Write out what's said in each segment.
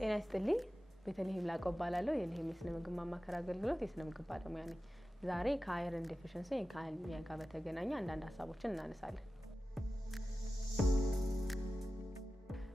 ጤና ይስጥልኝ። ቤተልሔም ላቀው እባላለሁ። የልሔም የስነ ምግብ ማማከር አገልግሎት የስነ ምግብ ባለሙያ ነኝ። ዛሬ ከ iron deficiency ከ anemia ጋር በተገናኘ አንዳንድ ሀሳቦችን እናነሳለን።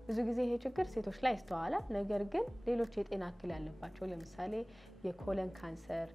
ብዙ ጊዜ ይሄ ችግር ሴቶች ላይ ይስተዋላል። ነገር ግን ሌሎች የጤና እክል ያለባቸው ለምሳሌ የ colon ካንሰር፣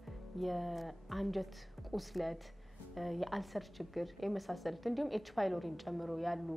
የአንጀት ቁስለት፣ የ ulcer ችግር የመሳሰሉት እንዲሁም H. pylori ን ጨምሮ ያሉ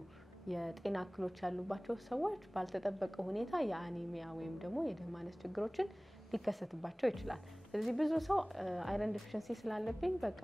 የጤና እክሎች ያሉባቸው ሰዎች ባልተጠበቀ ሁኔታ የ anemia ወይም ደግሞ የደም ማነስ ችግሮችን ሊከሰትባቸው ይችላል። ስለዚህ ብዙ ሰው iron deficiency ስላለብኝ በቃ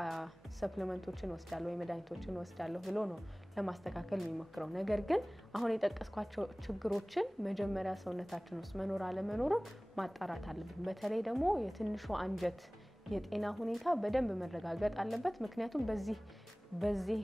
supplement ኦችን ወስዳለሁ ወይ መድኃኒቶችን ወስዳለሁ ብሎ ነው ለማስተካከል የሚሞክረው። ነገር ግን አሁን የጠቀስኳቸው ችግሮችን መጀመሪያ ሰውነታችን ውስጥ መኖር አለመኖሩን ማጣራት አለብን። በተለይ ደግሞ የትንሹ አንጀት የጤና ሁኔታ በደንብ መረጋገጥ አለበት። ምክንያቱም በዚህ በዚህ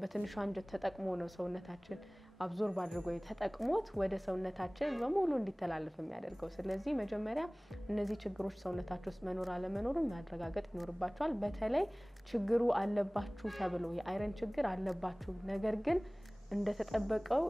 በትንሹ አንጀት ተጠቅሞ ነው ሰውነታችን አብዞርብ አድርጎ ተጠቅሞት ወደ ሰውነታችን በሙሉ እንዲተላለፍ የሚያደርገው። ስለዚህ መጀመሪያ እነዚህ ችግሮች ሰውነታችን ውስጥ መኖር አለመኖሩን ማረጋገጥ ይኖርባቸዋል። በተለይ ችግሩ አለባችሁ ተብሎ የአይረን ችግር አለባችሁ፣ ነገር ግን እንደተጠበቀው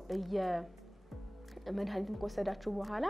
መድኃኒትን ከወሰዳችሁ በኋላ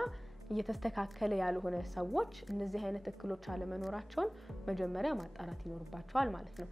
እየተስተካከለ ያልሆነ ሰዎች እነዚህ አይነት እክሎች አለመኖራቸውን መጀመሪያ ማጣራት ይኖርባቸዋል ማለት ነው።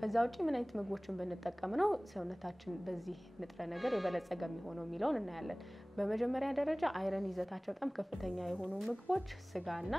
ከዛ ውጭ ምን አይነት ምግቦችን ብንጠቀም ነው ሰውነታችን በዚህ ንጥረ ነገር የበለጸገ የሚሆነው የሚለውን እናያለን። በመጀመሪያ ደረጃ አይረን ይዘታቸው በጣም ከፍተኛ የሆኑ ምግቦች ስጋና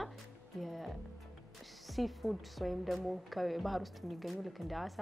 ሲፉድስ ወይም ደግሞ ከባህር ውስጥ የሚገኙ ልክ እንደ አሳ፣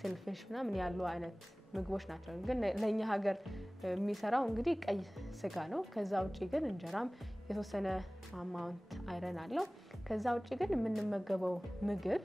ስልፍሽ ምናምን ያሉ አይነት ምግቦች ናቸው። ግን ለእኛ ሀገር የሚሰራው እንግዲህ ቀይ ስጋ ነው። ከዛ ውጭ ግን እንጀራም የተወሰነ amount iron አለው። ከዛ ውጭ ግን የምንመገበው ምግብ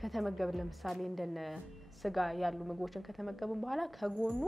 ከተመገብን ለምሳሌ እንደነ ስጋ ያሉ ምግቦችን ከተመገብን በኋላ ከጎኑ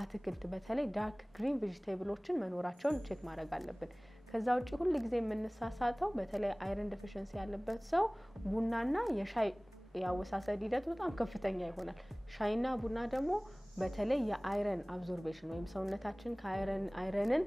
አትክልት በተለይ dark green vegetable ኦችን መኖራቸውን check ማድረግ አለብን። ከዛ ውጭ ሁል ጊዜ የምንሳሳተው በተለይ iron deficiency ያለበት ሰው ቡናና የሻይ የአወሳሰድ ሂደቱ በጣም ከፍተኛ ይሆናል። ሻይና ቡና ደግሞ በተለይ የአይረን አብዞርቤሽን ወይም ሰውነታችን ከአይረን አይረንን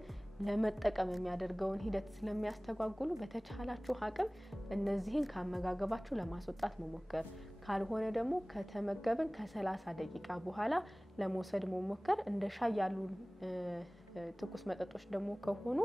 ለመጠቀም የሚያደርገውን ሂደት ስለሚያስተጓጉሉ በተቻላችሁ አቅም እነዚህን ከአመጋገባችሁ ለማስወጣት መሞከር፣ ካልሆነ ደግሞ ከተመገብን ከሰላሳ ደቂቃ በኋላ ለመውሰድ መሞከር። እንደ ሻይ ያሉ ትኩስ መጠጦች ደግሞ ከሆኑ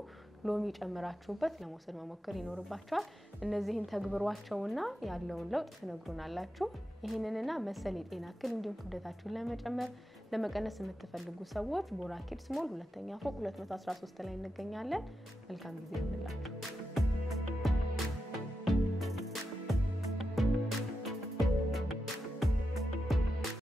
ሎሚ ጨምራችሁበት ለመውሰድ መሞከር ይኖርባቸዋል። እነዚህን ተግብሯቸውና ያለውን ለውጥ ትነግሩናላችሁ። ይህንንና መሰል የጤና እክል እንዲሁም ክብደታችሁን ለመጨመር ለመቀነስ የምትፈልጉ ሰዎች ቦራ ኪድስ ሞል ሁለተኛ ፎቅ 213 ላይ እንገኛለን። መልካም ጊዜ ይሆንላችሁ።